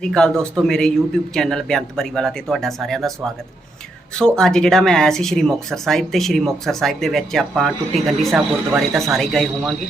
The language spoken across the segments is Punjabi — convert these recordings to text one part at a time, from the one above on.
ਸਤਿ ਸ਼੍ਰੀ ਅਕਾਲ ਦੋਸਤੋ, ਮੇਰੇ YouTube ਚੈਨਲ ਬੇਅੰਤ ਬਰੀਵਾਲਾ ਤੇ ਤੁਹਾਡਾ ਸਾਰਿਆਂ ਦਾ ਸਵਾਗਤ। ਸੋ ਅੱਜ ਜਿਹੜਾ ਮੈਂ ਆਇਆ ਸੀ ਸ਼੍ਰੀ ਮੁਕਤਸਰ ਸਾਹਿਬ ਤੇ, ਸ਼੍ਰੀ ਮੁਕਤਸਰ ਸਾਹਿਬ ਦੇ ਵਿੱਚ ਆਪਾਂ ਟੁੱਟੀ ਗੰਢੀ ਸਾਹਿਬ ਗੁਰਦੁਆਰੇ ਤਾਂ ਸਾਰੇ ਗਏ ਹੋਵਾਂਗੇ,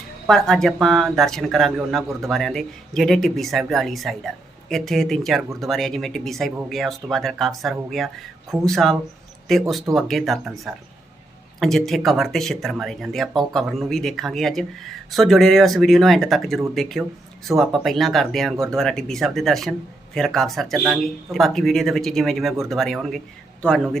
ਪਰ ਅੱਜ ਆਪਾਂ ਦਰਸ਼ਨ ਕਰਾਂਗੇ ਉਹਨਾਂ ਗੁਰਦੁਆਰਿਆਂ ਦੇ, ਜਿਹੜੇ ਟਿੱਬੀ ਸਾਹਿਬ ਵਾਲੀ ਸਾਈਡ ਆ। ਇੱਥੇ ਤਿੰਨ ਚਾਰ ਗੁਰਦੁਆਰੇ ਆ, ਜਿਵੇਂ ਟਿੱਬੀ ਸਾਹਿਬ ਹੋ ਗਿਆ, ਉਸ ਤੋਂ ਬਾਅਦ ਰਕਾਬਸਰ ਹੋ ਗਿਆ, ਖੂਹ ਸਾਹਿਬ ਤੇ ਉਸ ਤੋਂ ਅੱਗੇ ਦਾਤਨਸਰ ਜਿੱਥੇ ਕਵਰ ਤੇ ਛਿੱਤਰ ਮਾਰੇ ਜਾਂਦੇ ਆਪਾਂ ਉਹ ਕਵਰ ਨੂੰ ਵੀ ਦੇਖਾਂਗੇ ਅੱਜ। ਸੋ ਜੁੜੇ ਰਹੋ ਇਸ ਵੀਡੀਓ ਨੂੰ ਐਂਡ ਤੱਕ ਜਰੂਰ ਦੇਖਿਓ। ਸੋ ਆਪਾਂ ਪਹਿਲਾਂ ਕਰਦੇ ਹਾਂ ਗੁਰਦੁਆਰਾ ਟਿੱਬੀ ਸਾਹਿਬ ਦੇ ਦਰਸ਼ਨ, ਫਿਰ ਕਾਬਸਰ ਚੱਲਾਂਗੇ ਤੇ ਬਾਕੀ ਵੀਡੀਓ ਦੇ ਵਿੱਚ ਜਿਵੇਂ ਜਿਵੇਂ ਗੁਰਦੁਆਰੇ ਆਉਣਗੇ, ਤੁਹਾਨੂੰ ਵੀ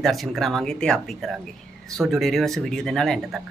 ਦਰਸ਼ਨ ਕਰਾਵਾਂਗੇ ਤੇ ਆਪ ਵੀ ਕਰਾਂਗੇ। ਸੋ ਜੁੜੇ ਰਹੋ ਇਸ ਵੀਡੀਓ ਦੇ ਨਾਲ ਐਂਡ ਤੱਕ।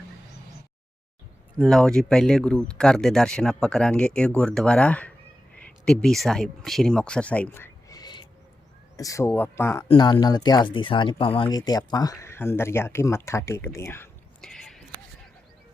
ਲਓ ਜੀ, ਪਹਿਲੇ ਗੁਰੂ ਘਰ ਦੇ ਦਰਸ਼ਨ ਆਪਾਂ ਕਰਾਂਗੇ, ਇਹ ਗੁਰਦੁਆਰਾ ਟਿੱਬੀ ਸਾਹਿਬ, ਸ਼੍ਰੀ ਮੁਕਤਸਰ ਸਾਹਿਬ। ਸੋ ਆਪਾਂ ਨਾਲ ਨਾਲ ਇਤਿਹਾਸ ਦੀ ਸਾਂਝ ਪਾਵਾਂਗੇ ਤੇ ਆਪਾਂ ਅੰਦਰ ਜਾ ਕੇ ਮੱਥਾ ਟੇਕਦੇ ਹਾਂ।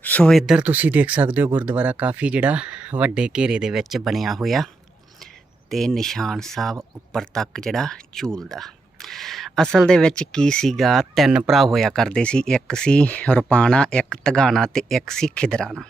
ਸੋ ਇੱਧਰ ਤੁਸੀਂ ਦੇਖ ਸਕਦੇ ਹੋ ਗੁਰਦੁਆਰਾ ਕਾਫੀ ਜਿਹੜਾ ਵੱਡੇ ਘੇਰੇ ਦੇ ਵਿੱਚ ਬਣਿਆ ਹੋਇਆ ਤੇ ਨਿਸ਼ਾਨ ਸਾਹਿਬ ਉੱਪਰ ਤੱਕ ਜਿਹੜਾ ਝੂਲਦਾ ਅਸਲ ਦੇ ਵਿੱਚ ਕੀ ਸੀਗਾ? ਤਿੰਨ ਭਰਾ ਹੋਇਆ ਕਰਦੇ ਸੀ, ਇੱਕ ਸੀ ਰੁਪਾਣਾ, ਇੱਕ ਤਗਾਣਾ ਤੇ ਇੱਕ ਸੀ ਖਿਦਰਾਣਾ।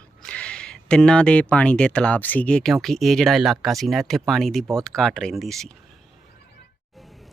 ਤਿੰਨਾਂ ਦੇ ਪਾਣੀ ਦੇ ਤਲਾਬ ਸੀਗੇ ਕਿਉਂਕਿ ਇਹ ਜਿਹੜਾ ਇਲਾਕਾ ਸੀ ਨਾ, ਇੱਥੇ ਪਾਣੀ ਦੀ ਬਹੁਤ ਘਾਟ ਰਹਿੰਦੀ ਸੀ।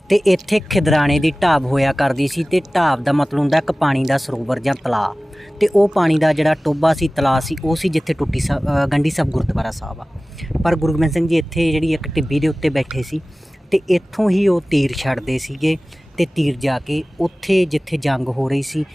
ਤੇ ਇੱਥੇ ਖਿਦਰਾਣੇ ਦੀ ਢਾਬ ਹੋਇਆ ਕਰਦੀ ਸੀ ਤੇ ਢਾਬ ਦਾ ਮਤਲਬ ਹੁੰਦਾ ਇੱਕ ਪਾਣੀ ਦਾ ਸਰੋਵਰ ਜਾਂ ਤਲਾਅ ਤੇ ਉਹ ਪਾਣੀ ਦਾ ਜਿਹੜਾ ਟੋਬਾ ਸੀ ਤਲਾਅ ਸੀ ਉਹ ਸੀ ਜਿੱਥੇ ਟੁੱਟੀ ਸਾਹਿਬ ਅ, ਗੰਡੀ ਸਾਹਿਬ ਗੁਰਦੁਆਰਾ ਸਾਹਿਬ ਆ। ਪਰ ਗੁਰੂ ਗੋਬਿੰਦ ਸਿੰਘ ਜੀ ਇੱਥੇ ਜਿਹੜੀ ਇੱਕ ਟਿੱਬੀ ਦੇ ਉੱਤੇ ਬੈਠੇ ਸੀ ਤੇ ਇੱਥੋਂ ਹੀ ਉਹ ਤੀਰ ਛੱਡਦੇ ਸੀਗੇ ਤੇ ਤੀਰ ਜਾ ਕੇ ਉੱਥੇ ਜਿੱਥੇ ਜੰਗ ਹੋ ਰਹੀ ਸੀ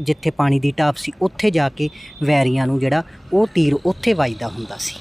ਜਿੱਥੇ ਪਾਣੀ ਦੀ ਢਾਬ ਸੀ ਉੱਥੇ ਜਾ ਕੇ ਵੈਰੀਆਂ ਨੂੰ ਜਿਹੜਾ ਉਹ ਤੀਰ ਉੱਥੇ ਵੱਜਦਾ ਹੁੰਦਾ ਸੀ।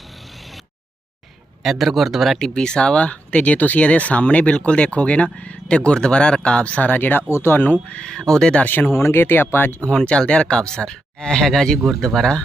ਇੱਧਰ ਗੁਰਦੁਆਰਾ ਟਿੱਬੀ ਸਾਹਿਬ ਆ, ਤੇ ਜੇ ਤੁਸੀਂ ਇਹਦੇ ਸਾਹਮਣੇ ਬਿਲਕੁਲ ਦੇਖੋਗੇ ਨਾ, ਤੇ ਗੁਰਦੁਆਰਾ ਰਕਾਬਸਰ ਆ ਜਿਹੜਾ ਉਹ ਤੁਹਾਨੂੰ ਉਹਦੇ ਦਰਸ਼ਨ ਹੋਣਗੇ ਤੇ ਆਪਾਂ ਅੱਜ- ਹੁਣ ਚੱਲਦੇ ਆ ਰਕਾਬਸਰ ਇਹ ਹੈਗਾ ਜੀ ਗੁਰਦੁਆਰਾ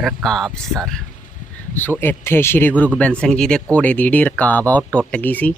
ਰਕਾਬਸਰ ਸੋ ਇੱਥੇ ਸ੍ਰੀ ਗੁਰੂ ਗੋਬਿੰਦ ਸਿੰਘ ਜੀ ਦੇ ਘੋੜੇ ਦੀ ਜਿਹੜੀ ਰਕਾਬ ਆ, ਉਹ ਟੁੱਟ ਗਈ ਸੀ।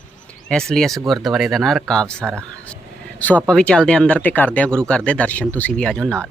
ਇਸ ਲਈ ਇਸ ਗੁਰਦੁਆਰੇ ਦਾ ਨਾਂ ਰਕਾਬਸਰ ਆ ਸੋ ਆਪਾਂ ਵੀ ਚੱਲਦੇ ਹਾਂ ਅੰਦਰ ਤੇ ਕਰਦੇ ਆ ਗੁਰੂ ਘਰ ਦੇ ਦਰਸ਼ਨ, ਤੁਸੀਂ ਵੀ ਆਜੋ ਨਾਲ।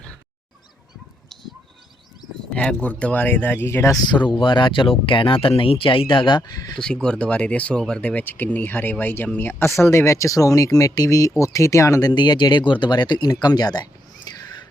ਇਹ ਗੁਰਦੁਆਰੇ ਦਾ ਜੀ, ਜਿਹੜਾ ਸਰੋਵਰ ਆ, ਚਲੋ ਕਹਿਣਾ ਤਾਂ ਨਹੀਂ ਚਾਹੀਦਾਗਾ। ਤੁਸੀਂ ਗੁਰਦੁਆਰੇ ਦੇ ਸਰੋਵਰ ਦੇ ਵਿੱਚ ਕਿੰਨੀ ਹਰੇਵਾਈ ਜੰਮੀ ਆ। ਅਸਲ ਦੇ ਵਿੱਚ ਸ਼੍ਰੋਮਣੀ ਕਮੇਟੀ ਵੀ ਉੱਥੇ ਹੀ ਧਿਆਨ ਦਿੰਦੀ ਆ, ਜਿਹੜੇ ਗੁਰਦੁਆਰੇ ਤੋਂ ਇਨਕਮ ਜ਼ਿਆਦਾ ਹੈ।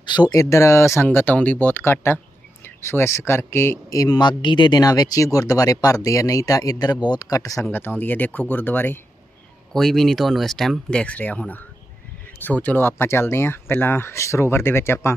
ਸੋ ਇੱਧਰ ਸੰਗਤ ਆਉਂਦੀ ਬਹੁਤ ਘੱਟ ਆ। ਸੋ ਇਸ ਕਰਕੇ ਇਹ ਮਾਗੀ ਦੇ ਦਿਨਾਂ ਵਿੱਚ ਹੀ ਗੁਰਦੁਆਰੇ ਭਰਦੇ ਆ, ਨਹੀਂ ਤਾਂ ਇੱਧਰ ਬਹੁਤ ਘੱਟ ਸੰਗਤ ਆਉਂਦੀ ਹੈ ਦੇਖੋ ਗੁਰਦੁਆਰੇ, ਕੋਈ ਵੀ ਨਹੀਂ ਤੁਹਾਨੂੰ ਇਸ ਟਾਈਮ ਦੇਖ ਰਿਹਾ ਹੋਣਾ। ਸੋ ਚਲੋ ਆਪਾਂ ਚੱਲਦੇ ਆਂ ਪਹਿਲਾਂ ਸਰੋਵਰ ਦੇ ਵਿੱਚ ਆਪਾਂ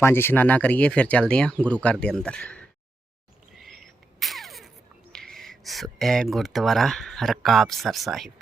ਪੰਜ ਇਸ਼ਨਾਨਾ ਕਰੀਏ, ਫਿਰ ਚੱਲਦੇ ਆਂ ਗੁਰੂ ਘਰ ਦੇ ਅੰਦਰ। ਸੋ ਇਹ ਗੁਰਦੁਆਰਾ ਰਕਾਬਸਰ ਸਾਹਿਬ,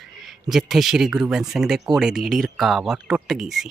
ਜਿੱਥੇ ਸ੍ਰੀ ਗੁਰੂ ਗੋਬਿੰਦ ਸਿੰਘ ਦੇ ਘੋੜੇ ਦੀ ਜਿਹੜੀ ਰਕਾਬ ਆ ਟੁੱਟ ਗਈ ਸੀ।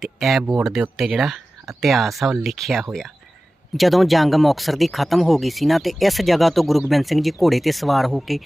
ਤੇ ਇਹ ਬੋਰਡ ਦੇ ਉੱਤੇ ਜਿਹੜਾ ਇਤਿਹਾਸ ਆ, ਉਹ ਲਿਖਿਆ ਹੋਇਆ। ਜਦੋਂ ਜੰਗ ਮੁਕਤਸਰ ਦੀ ਖਤਮ ਹੋ ਗਈ ਸੀ ਨਾ, ਤੇ ਇਸ ਜਗ੍ਹਾ ਤੋਂ ਗੁਰੂ ਗੋਬਿੰਦ ਸਿੰਘ ਜੀ ਘੋੜੇ ਤੇ ਸਵਾਰ ਹੋ ਕੇ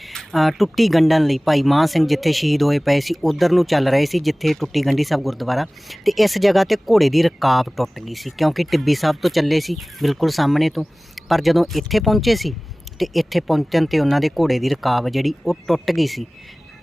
ਟੁੱਟੀ ਗੰਢਣ ਲਈ ਭਾਈ ਮਾਨ ਸਿੰਘ ਜਿੱਥੇ ਸ਼ਹੀਦ ਹੋਏ ਪਏ ਸੀ, ਉਧਰ ਨੂੰ ਚੱਲ ਰਹੇ ਸੀ, ਜਿੱਥੇ ਟੁੱਟੀ ਗੰਢੀ ਸਾਹਿਬ ਗੁਰਦੁਆਰਾ, ਤੇ ਇਸ ਜਗ੍ਹਾ ਤੇ ਘੋੜੇ ਦੀ ਰਕਾਬ ਟੁੱਟ ਗਈ ਸੀ, ਕਿਉਂਕਿ ਟਿੱਬੀ ਸਾਹਿਬ ਤੋਂ ਚੱਲੇ ਸੀ, ਬਿਲਕੁਲ ਸਾਹਮਣੇ ਤੋਂ, ਪਰ ਜਦੋਂ ਇੱਥੇ ਪਹੁੰਚੇ ਸੀ, ਤੇ ਇੱਥੇ ਪਹੁੰਚਣ ਤੇ ਉਹਨਾਂ ਦੇ ਘੋੜੇ ਦੀ ਰਕਾਬ ਜਿਹੜੀ, ਉਹ ਟੁੱਟ ਗਈ ਸੀ,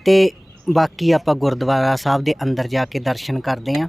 ਤੇ ਬਾਕੀ ਆਪਾਂ ਗੁਰਦੁਆਰਾ ਸਾਹਿਬ ਦੇ ਅੰਦਰ ਜਾ ਕੇ ਦਰਸ਼ਨ ਕਰਦੇ ਆਂ ਇਹ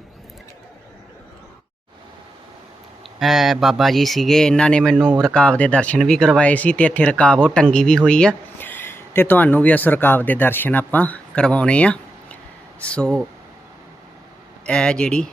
ਬਾਬਾ ਜੀ ਸੀਗੇ, ਇਹਨਾਂ ਨੇ ਮੈਨੂੰ ਰਕਾਬ ਦੇ ਦਰਸ਼ਨ ਵੀ ਕਰਵਾਏ ਸੀ ਤੇ ਇੱਥੇ ਰਕਾਬ ਉਹ ਟੰਗੀ ਵੀ ਹੋਈ ਆ ਤੇ ਤੁਹਾਨੂੰ ਵੀ ਉਸ ਰਕਾਬ ਦੇ ਦਰਸ਼ਨ ਆਪਾਂ ਕਰਵਾਉਣੇ ਆ। ਸੋ ਇਹ ਜਿਹੜੀ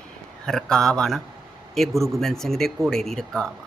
ਰਕਾਬ ਆ ਨਾ, ਇਹ ਗੁਰੂ ਗੋਬਿੰਦ ਸਿੰਘ ਦੇ ਘੋੜੇ ਦੀ ਰਕਾਬ ਆ।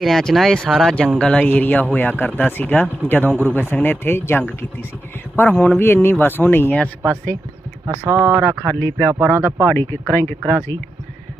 ਕਿਲਿਆਂ 'ਚ ਨਾ ਇਹ ਸਾਰਾ ਜੰਗਲ ਏਰੀਆ ਹੋਇਆ ਕਰਦਾ ਸੀਗਾ, ਜਦੋਂ ਗੁਰੂ ਗੋਬਿੰਦ ਸਿੰਘ ਨੇ ਇੱਥੇ ਜੰਗ ਕੀਤੀ ਸੀ। ਪਰ ਹੁਣ ਵੀ ਇੰਨੀ ਵਸੋਂ ਨਹੀਂ ਹੈ ਇਸ ਪਾਸੇ। ਆ ਸਾਰਾ ਖਾਲੀ ਪਿਆ, ਪਰਾਂ ਤਾਂ ਪਹਾੜੀ ਕਿਕਰਾਂ ਹੀ ਕਿਕਰਾਂ ਸੀ।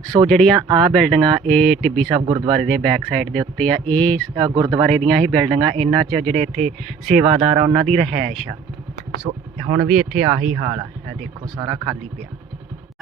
ਸੋ ਜਿਹੜੀਆਂ ਆ ਬਿਲਡਿੰਗਾਂ ਇਹ ਟਿੱਬੀ ਸਾਹਿਬ ਗੁਰਦੁਆਰੇ ਦੇ ਬੈਕ ਸਾਈਡ ਦੇ ਉੱਤੇ ਆ, ਇਹ ਗੁਰਦੁਆਰੇ ਦੀਆਂ ਹੀ ਬਿਲਡਿੰਗਾਂ ਇਹਨਾਂ 'ਚ ਜਿਹੜੇ ਇੱਥੇ ਸੇਵਾਦਾਰ ਆ, ਉਹਨਾਂ ਦੀ ਰਹਿائش ਆ। ਸੋ ਹੁਣ ਵੀ ਇੱਥੇ ਆਹੀ ਹਾਲ ਆ, ਇਹ ਦੇਖੋ ਸਾਰਾ ਖਾਲੀ ਪਿਆ।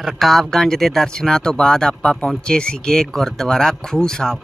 ਰਕਾਬਗੰਜ ਦੇ ਦਰਸ਼ਨਾਂ ਤੋਂ ਬਾਅਦ ਆਪਾਂ ਪਹੁੰਚੇ ਸੀਗੇ ਗੁਰਦੁਆਰਾ ਖੂਹ ਸਾਹਿਬ।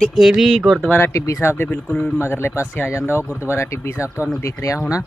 ਤੇ ਇਹ ਵੀ ਗੁਰਦੁਆਰਾ ਟਿੱਬੀ ਸਾਹਿਬ ਦੇ ਬਿਲਕੁਲ ਮਗਰਲੇ ਪਾਸੇ ਆ ਜਾਂਦਾ, ਉਹ ਗੁਰਦੁਆਰਾ ਟਿੱਬੀ ਸਾਹਿਬ ਤੁਹਾਨੂੰ ਦਿਖ ਰਿਹਾ ਹੋਣਾ।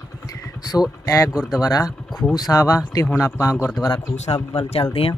ਸੋ ਇਹ ਗੁਰਦੁਆਰਾ ਖੂਹ ਸਾਹਿਬ ਆ ਤੇ ਹੁਣ ਆਪਾਂ ਗੁਰਦੁਆਰਾ ਖੂਹ ਸਾਹਿਬ ਵੱਲ ਚੱਲਦੇ ਆਂ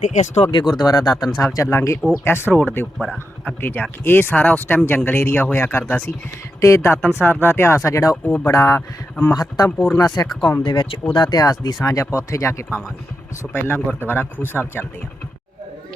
ਤੇ ਇਸ ਤੋਂ ਅੱਗੇ ਗੁਰਦੁਆਰਾ ਦਾਤਨ ਸਾਹਿਬ ਚੱਲਾਂਗੇ, ਉਹ ਇਸ ਰੋਡ ਦੇ ਉੱਪਰ ਆ, ਅੱਗੇ ਜਾ ਕੇ। ਇਹ ਸਾਰਾ ਉਸ ਟਾਈਮ ਜੰਗਲ ਏਰੀਆ ਹੋਇਆ ਕਰਦਾ ਸੀ ਤੇ ਦਾਤਨ ਸਾਹਿਬ ਦਾ ਇਤਿਹਾਸ ਆ ਜਿਹੜਾ, ਉਹ ਬੜਾ ਮਹੱਤਵਪੂਰਨ ਆ ਸਿੱਖ ਕੌਮ ਦੇ ਵਿੱਚ, ਉਹਦਾ ਇਤਿਹਾਸ ਦੀ ਸਾਂਝ ਆਪਾਂ ਉੱਥੇ ਜਾ ਕੇ ਪਾਵਾਂਗੇ। ਸੋ ਪਹਿਲਾਂ ਗੁਰਦੁਆਰਾ ਖੂਹ ਸਾਹਿਬ ਚੱਲਦੇ ਆ।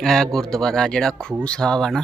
ਇਹ ਗੁਰਦੁਆਰਾ ਜਿਹੜਾ ਖੂਹ ਸਾਹਿਬ ਆ ਨਾ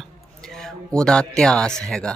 ਉਹਦਾ ਇਤਿਹਾਸ ਹੈਗਾ।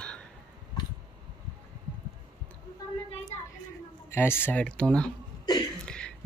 ਇਸ ਸਾਈਡ ਤੋਂ ਨਾ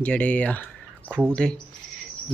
ਜਿਹੜੇ ਆ ਖੂਹ ਦੇ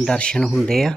ਦਰਸ਼ਨ ਹੁੰਦੇ ਆ।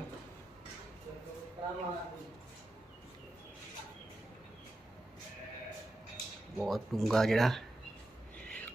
ਬਹੁਤ ਡੂੰਘਾ ਜਿਹੜਾ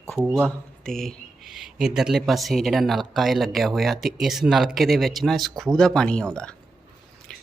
ਖੂਹ ਆ ਤੇ ਇਧਰਲੇ ਪਾਸੇ ਜਿਹੜਾ ਨਲਕਾ ਇਹ ਲੱਗਿਆ ਹੋਇਆ ਤੇ ਇਸ ਨਲਕੇ ਦੇ ਵਿੱਚ ਨਾ ਇਸ ਖੂਹ ਦਾ ਪਾਣੀ ਆਉਂਦਾ।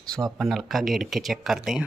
ਸੋ ਆਪਾਂ ਨਲਕਾ ਗੇੜ ਕੇ ਚੈੱਕ ਕਰਦੇ ਹਾਂ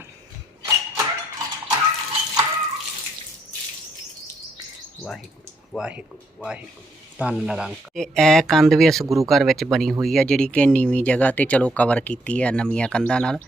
ਵਾਹਿਗੁਰੂ ਵਾਹਿਗੁਰੂ ਵਾਹਿਗੁਰੂ। ਧੰਨ ਨਿਰੰਕ ਤੇ ਇਹ ਕੰਧ ਵੀ ਇਸ ਗੁਰੂ ਘਰ ਵਿੱਚ ਬਣੀ ਹੋਈ ਹੈ ਜਿਹੜੀ ਕਿ ਨੀਵੀਂ ਜਗ੍ਹਾ ਤੇ ਚਲੋ ਕਵਰ ਕੀਤੀ ਹੈ ਨਵੀਆਂ ਕੰਧਾਂ ਨਾਲ।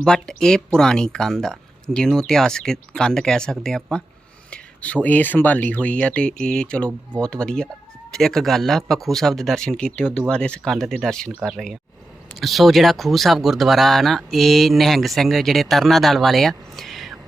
ਬਟ ਇਹ ਪੁਰਾਣੀ ਕੰਧ ਆ ਜਿਹਨੂੰ ਇਤਿਹਾਸਕ ਕੰਧ ਕਹਿ ਸਕਦੇ ਆ ਆਪਾਂ। ਸੋ ਇਹ ਸੰਭਾਲੀ ਹੋਈ ਆ ਤੇ ਇਹ ਚਲੋ ਬਹੁਤ ਵਧੀਆ। ਇੱਕ ਗੱਲ ਆ ਪਖੂ ਸਾਹਿਬ ਦੇ ਦਰਸ਼ਨ ਕੀਤੇ ਤੋਂ ਬਾਅਦ ਇਸ ਕੰਧ ਦੇ ਦਰਸ਼ਨ ਕਰ ਰਹੇ ਆ। ਸੋ ਜਿਹੜਾ ਖੂਹ ਸਾਹਿਬ ਗੁਰਦੁਆਰਾ ਆ ਨਾ ਇਹ ਨਿਹੰਗ ਸਿੰਘ ਜਿਹੜੇ ਤਰਨਾ ਦਲ ਵਾਲੇ ਆ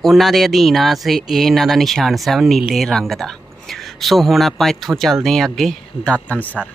ਉਹਨਾਂ ਦੇ ਅਧੀਨ ਆ ਸੇ ਇਹ ਇਹਨਾਂ ਦਾ ਨਿਸ਼ਾਨ ਸਾਹਿਬ ਨੀਲੇ ਰੰਗ ਦਾ। ਸੋ ਹੁਣ ਆਪਾਂ ਇੱਥੋਂ ਚੱਲਦੇ ਹਾਂ ਅੱਗੇ ਦਾਤਨਸਰ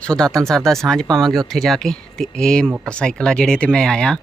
ਸੋ ਦਾਤਨਸਰ ਦਾ ਸਾਂਝ ਪਾਵਾਂਗੇ ਉੱਥੇ ਜਾ ਕੇ ਤੇ ਇਹ ਮੋਟਰਸਾਈਕਲ ਆ ਜਿਹੜੇ ਤੇ ਮੈਂ ਆਇਆ।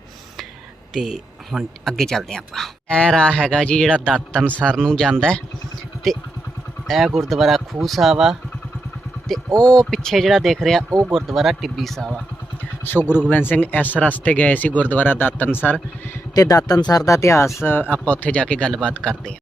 ਤੇ ਹੁਣ ਅੱਗੇ ਚੱਲਦੇ ਹਾਂ ਆਪਾਂ। ਇਹ ਰਾਹ ਹੈਗਾ ਜੀ ਜਿਹੜਾ ਦਾਤਨਸਰ ਨੂੰ ਜਾਂਦਾ ਹੈ। ਤੇ ਇਹ ਗੁਰਦੁਆਰਾ ਖੂਹ ਸਾਹਿਬ ਆ। ਤੇ ਉਹ ਪਿੱਛੇ ਜਿਹੜਾ ਦੇਖ ਰਿਹਾ, ਉਹ ਗੁਰਦੁਆਰਾ ਟਿੱਬੀ ਸਾਹਿਬ ਆ। ਸੋ ਗੁਰੂ ਗੋਬਿੰਦ ਸਿੰਘ ਇਸ ਰਸਤੇ ਗਏ ਸੀ ਗੁਰਦੁਆਰਾ ਦਾਤਨਸਰ ਤੇ ਦਾਤਨਸਰ ਦਾ ਇਤਿਹਾਸ ਆਪਾਂ ਉੱਥੇ ਜਾ ਕੇ ਗੱਲਬਾਤ ਕਰਦੇ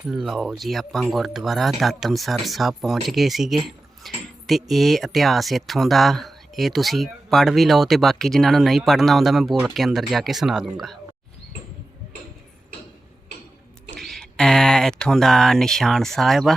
ਲਓ ਜੀ, ਆਪਾਂ ਗੁਰਦੁਆਰਾ ਦਾਤਨਸਰ ਸਾਹਿਬ ਪਹੁੰਚ ਗਏ ਸੀਗੇ। ਤੇ ਇਹ ਇਤਿਹਾਸ ਇੱਥੋਂ ਦਾ, ਇਹ ਤੁਸੀਂ ਪੜ੍ਹ ਵੀ ਲਓ ਤੇ ਬਾਕੀ ਜਿਨ੍ਹਾਂ ਨੂੰ ਨਹੀਂ ਪੜ੍ਹਨਾ ਆਉਂਦਾ, ਮੈਂ ਬੋਲ ਕੇ ਅੰਦਰ ਜਾ ਕੇ ਸੁਣਾ ਦੂੰਗਾ। ਇਹ ਇੱਥੋਂ ਦਾ ਨਿਸ਼ਾਨ ਸਾਹਿਬ ਆ।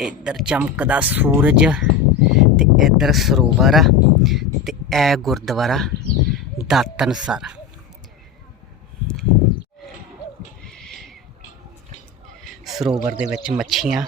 ਇੱਧਰ ਚਮਕਦਾ ਸੂਰਜ ਤੇ ਇੱਧਰ ਸਰੋਵਰ ਆ ਤੇ ਇਹ ਗੁਰਦੁਆਰਾ ਦਾਤਨਸਰ ਸਰੋਵਰ ਦੇ ਵਿੱਚ ਮੱਛੀਆਂ।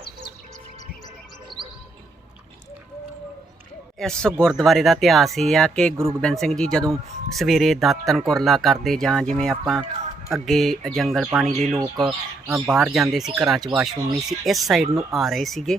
ਇਸ ਗੁਰਦੁਆਰੇ ਦਾ ਇਤਿਹਾਸ ਇਹ ਆ ਕਿ ਗੁਰੂ ਗੋਬਿੰਦ ਸਿੰਘ ਜੀ ਜਦੋਂ ਸਵੇਰੇ ਦਾਤਨ ਕੁਰਲਾ ਕਰਦੇ ਜਾਂ ਜਿਵੇਂ ਆਪਾਂ ਅੱਗੇ ਜੰਗਲ ਪਾਣੀ ਲਈ ਲੋਕ ਬਾਹਰ ਜਾਂਦੇ ਸੀ, ਘਰਾਂ 'ਚ ਵਾਸ਼ਰੂਮ ਨਹੀਂ ਸੀ, ਇਸ ਸਾਈਡ ਨੂੰ ਆ ਰਹੇ ਸੀਗੇ।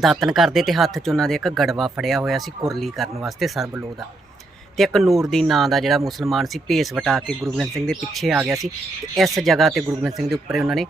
ਦਾਤਨ ਕਰਦੇ ਤੇ ਹੱਥ 'ਚ ਉਹਨਾਂ ਦੇ ਇੱਕ ਗੜਵਾ ਫੜਿਆ ਹੋਇਆ ਸੀ ਕੁਰਲੀ ਕਰਨ ਵਾਸਤੇ ਸਰਬਲੋ ਦਾ। ਤੇ ਇੱਕ ਨੂਰ ਦੀ ਨਾਂ ਦਾ ਜਿਹੜਾ ਮੁਸਲਮਾਨ ਸੀ, ਭੇਸ ਵਟਾ ਕੇ ਗੁਰੂ ਗੋਬਿੰਦ ਸਿੰਘ ਦੇ ਪਿੱਛੇ ਆ ਗਿਆ ਸੀ। ਤੇ ਇਸ ਜਗ੍ਹਾ ਤੇ ਗੁਰੂ ਗੋਬਿੰਦ ਸਿੰਘ ਦੇ ਉੱਪਰ ਉਹਨਾਂ ਨੇ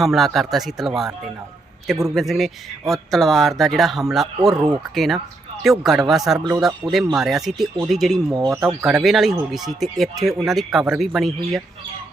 ਹਮਲਾ ਕਰਤਾ ਸੀ ਤਲਵਾਰ ਦੇ ਨਾਲ। ਤੇ ਗੁਰੂ ਗੋਬਿੰਦ ਸਿੰਘ ਨੇ ਉਹ ਤਲਵਾਰ ਦਾ ਜਿਹੜਾ ਹਮਲਾ, ਉਹ ਰੋਕ ਕੇ ਨਾ ਤੇ ਉਹ ਗੜਵਾ ਸਰਬਲੋ ਦਾ ਉਹਦੇ ਮਾਰਿਆ ਸੀ ਤੇ ਉਹਦੀ ਜਿਹੜੀ ਮੌਤ ਆ, ਉਹ ਗੜਵੇ ਨਾਲ ਹੀ ਹੋ ਗਈ ਸੀ ਤੇ ਇੱਥੇ ਉਹਨਾਂ ਦੀ ਕਬਰ ਵੀ ਬਣੀ ਹੋਈ ਆ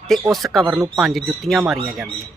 ਤੇ ਉਸ ਕਬਰ ਨੂੰ ਪੰਜ ਜੁੱਤੀਆਂ ਮਾਰੀਆਂ ਜਾਂਦੀਆਂ।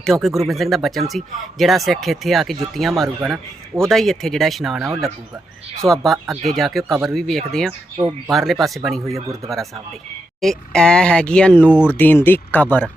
ਕਿਉਂਕਿ ਗੁਰੂ ਗੋਬਿੰਦ ਸਿੰਘ ਦਾ ਬਚਨ ਸੀ, ਜਿਹੜਾ ਸਿੱਖ ਇੱਥੇ ਆ ਕੇ ਜੁੱਤੀਆਂ ਮਾਰੂਗਾ ਨਾ, ਉਹਦਾ ਹੀ ਇੱਥੇ ਜਿਹੜਾ ਇਸ਼ਨਾਨ ਆ, ਉਹ ਲੱਗੂਗਾ। ਸੋ ਆਪਾਂ ਅੱਗੇ ਜਾ ਕੇ ਉਹ ਕਬਰ ਵੀ ਵੇਖਦੇ ਆ ਉਹ ਬਾਹਰਲੇ ਪਾਸੇ ਬਣੀ ਹੋਈ ਹੈ ਗੁਰਦੁਆਰਾ ਸਾਹਿਬ ਦੀ। ਇਹ ਇਹ ਹੈਗੀ ਆ ਨੂਰਦੀਨ ਦੀ ਕਬਰ।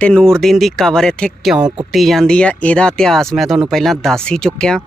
ਤੇ ਨੂਰਦੀਨ ਦੀ ਕਬਰ ਇੱਥੇ ਕਿਉਂ ਕੁੱਟੀ ਜਾਂਦੀ ਆ, ਇਹਦਾ ਇਤਿਹਾਸ ਮੈਂ ਤੁਹਾਨੂੰ ਪਹਿਲਾਂ ਦੱਸ ਹੀ ਚੁੱਕਿਆ।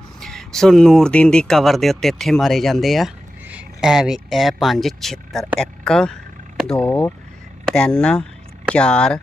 ਸੋ ਨੂਰਦੀਨ ਦੀ ਕਬਰ ਦੇ ਉੱਤੇ ਇੱਥੇ ਮਾਰੇ ਜਾਂਦੇ ਆ। ਐ ਇਹ ਪੰਜ ਛਿੱਤਰ 1 2 3 4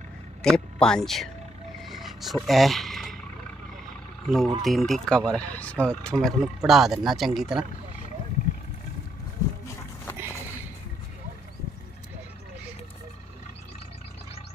ਤੇ 5 ਸੋ ਇਹ ਨੂਰਦੀਨ ਦੀ ਕਬਰ ਸੋ ਇੱਥੋਂ ਮੈਂ ਤੁਹਾਨੂੰ ਪੜ੍ਹਾ ਦਿੰਨਾ ਚੰਗੀ ਤਰ੍ਹਾਂ।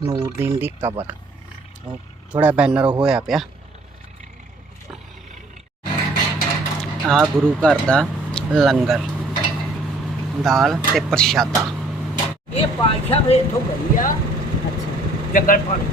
ਨੂਰਦੀਨ ਦੀ ਕਬਰ ਥੋੜਾ ਬੈਨਰ ਹੋਇਆ ਪਿਆ। ਆ ਗੁਰੂ ਘਰ ਦਾ ਲੰਗਰ ਦਾਲ ਤੇ ਪ੍ਰਸ਼ਾਦਾ। ਇਹ ਪਾਤਸ਼ਾਹ ਫਿਰ ਇੱਥੋਂ ਗਈ ਆ। ਅੱਛਾ। ਜੰਗਲ ਪਾਣੀ।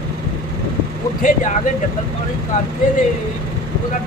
ਉੱਥੇ ਜਾ ਕੇ ਜੰਗਲ ਪਾਣੀ ਕਰਕੇ ਤੇ ਉਹਦਾ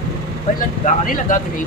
ਪਹਿਲਾਂ ਜਾ ਨਹੀਂ ਲੱਗਾ ਕਿ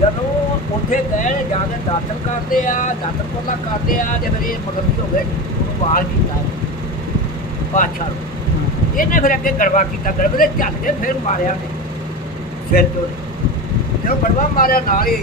ਜਦੋਂ ਉੱਥੇ ਗਏ, ਜਾ ਕੇ ਦਾਤਨ ਕਰਦੇ ਆ ਦਾਤਨ ਕੋਲਾ ਕਰਦੇ ਆ, ਤੇ ਫਿਰ ਇਹ ਮਗਰਮੀ ਹੋ ਗਏ, ਉਹਨੂੰ ਬਾਹਰ ਕੀਤਾ। ਪਾਤਸ਼ਾਹ ਨੂੰ। ਇਹਨੇ ਫਿਰ ਅੱਗੇ ਗੜਵਾ ਕੀਤਾ, ਗੜਵੇ ਦੇ ਚੱਲ ਕੇ ਫਿਰ ਮਾਰਿਆ ਨੇ ਸਿਰ ਤੋਂ ਜਦੋਂ ਗੜਵਾ ਮਾਰਿਆ, ਨਾਲ ਹੀ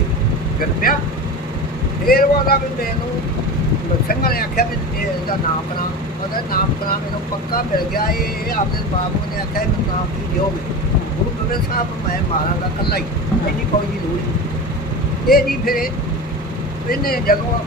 ਗਿਰ ਪਿਆ। ਫੇਰ ਉਹਦਾ ਵੀ ਮੈਨੂੰ ਸਿੰਘਾਂ ਨੇ ਆਖਿਆ ਵੀ ਇਹਦਾ ਨਾਮ ਬਣਾ। ਉਹਦਾ ਨਾਮ ਕਰਾ ਮੈਨੂੰ ਪੱਕਾ ਮਿਲ ਗਿਆ। ਇਹ ਇਹ ਆਪਣੇ ਬਾਬੂ ਨੇ ਆਖਿਆ ਮੈਨੂੰ ਨਾਮ ਕੀ ਦਿਓਗੇ ਗੁਰੂ ਗੋਬਿੰਦ ਸਾਹਿਬ ਮੈਂ ਮਾਰਾਂਗਾ ਕੱਲਾ ਹੀ। ਇੰਨੀ ਕੋਈ ਦੀ ਲੋੜ ਨਹੀਂ। ਇਹ ਜੀ ਫਿਰ ਇਹਨੇ ਜਦੋਂ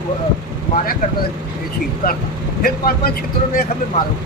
ਮਾਰਿਆ ਕਰਦਾ ਸ਼ਹੀਦ ਕਰਤਾ। ਫਿਰ ਪੰਜ ਪੰਜ ਛੱਤਰ ਨੇ ਆਖਿਆ ਮਾਰੋ।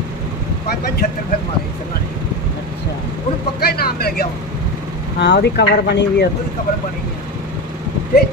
ਪੰਜ ਪੰਜ ਛੱਤਰ ਫਿਰ ਮਾਰੇ ਸਿੰਘਾਂ ਨੇ ਅੱਛਾ। ਉਹਨੂੰ ਪੱਕਾ ਹੀ ਨਾਮ ਮਿਲ ਗਿਆ। ਹਾਂ ਉਹਦੀ ਕਬਰ ਬਣੀ ਵੀ ਆ। ਉੱਥੇ। ਉਹਦੀ ਖਬਰ ਬਣੀ ਹੈ ਤੇ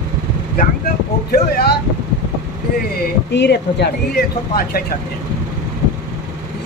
ਜੰਗ ਉੱਥੇ ਹੋਇਆ ਤੇ ਤੀਰ ਇੱਥੋਂ ਚੜ ਗਏ। ਤੀਰ ਇੱਥੋਂ ਪਾਛਾ ਛੱਡਦੇ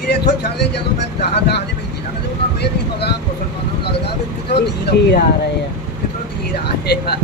ਤੀਰ ਇੱਥੋਂ ਛੱਡਦੇ ਜਦੋਂ ਮੈਂ ਦਹ ਦਹ ਦੇ ਵਿੱਚ ਲੱਗਦੇ ਉਹਨਾਂ ਨੂੰ ਇਹ ਨਹੀਂ ਪਤਾ ਮੁਸਲਮਾਨਾਂ ਨੂੰ ਲੱਗਦਾ ਵੀ ਕਿੱਥੋਂ ਤੀਰ ਆਉਂਦਾ, ਤੀਰ ਆ ਰਹੇ ਆ? ਕਿੱਥੋਂ ਤੀਰ ਆ ਰਿਹਾ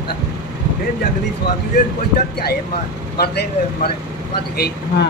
ਫਿਰ ਜੰਗ ਦੀ ਸਵਾਤੀ ਦੇ ਕੋਈ ਤਾਂ ਧਿਆਏ ਮਰਦੇ ਮਰ ਭੱਜ ਗਏ। ਹਾਂ।